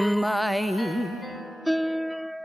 May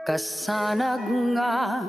kasanag nga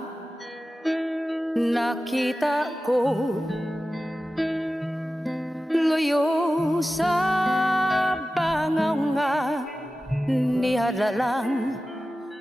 nakita ko. Luyo sa bangaw nga nihara lang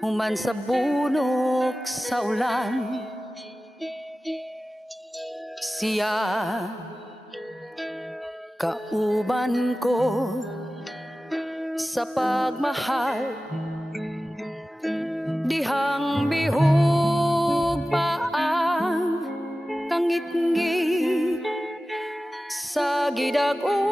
Human sa bunok sa ulan. Siya kauban ko sa pagmahal. Dihang bihug pa ang tangitngi Sa gidaguman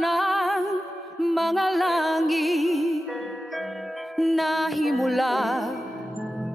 ng mga langit Nahimula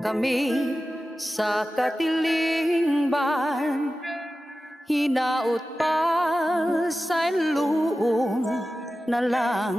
kami sa katilingban Hinaot pa sa luong na lang.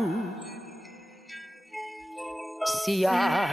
Siya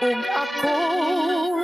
ug ako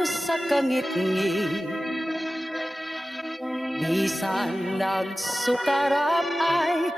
sa kangitngi. Bisan nagsukarap ay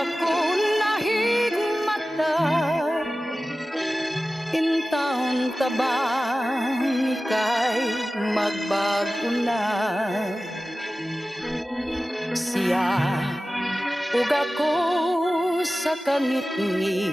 ug ako nahigmata Intaon tabang ikay magbago na. Siya ug ako sa kangitngi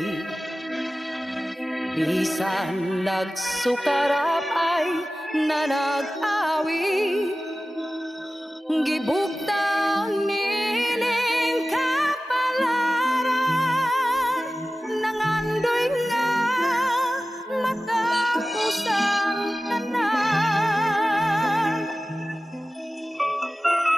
Bisan nagsukarap ay nanag-awi. Gibugtaw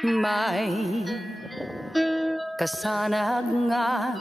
May kasanag nga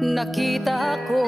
nakita ko.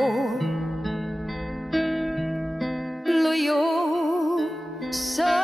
Luyo sa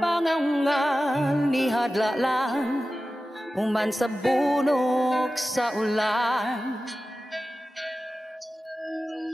pangangal ni hadla lang human sa bunok sa ulan.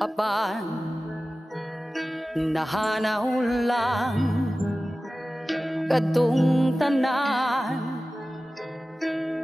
Apan nahanaw lang kadtong tanan.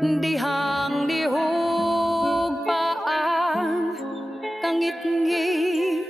Dihang dihug pa ang kangitngi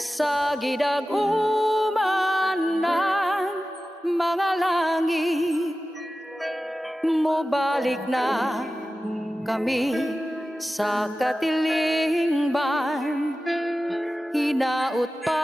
sa gidaguman ng mga langit mo balik na kami sa katilingban hinaot pa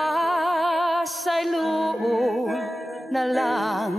na lang.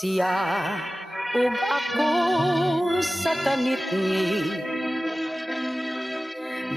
Siya ug ako sa kangitngi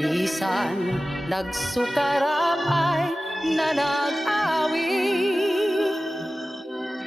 bisan nagsukarap ay nanag-awi.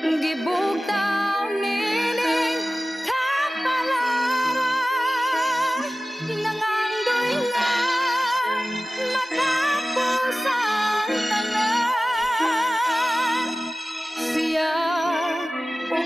Gibugtaw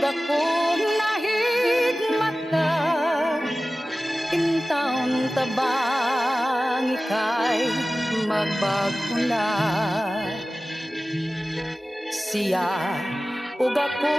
ug ako nahigmata intaon tabang ikay magbago na? Siya ug ako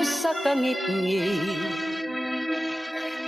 sa kangitngi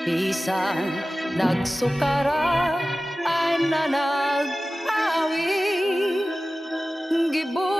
bisan nagsukara ay nanag-awi gibugtaw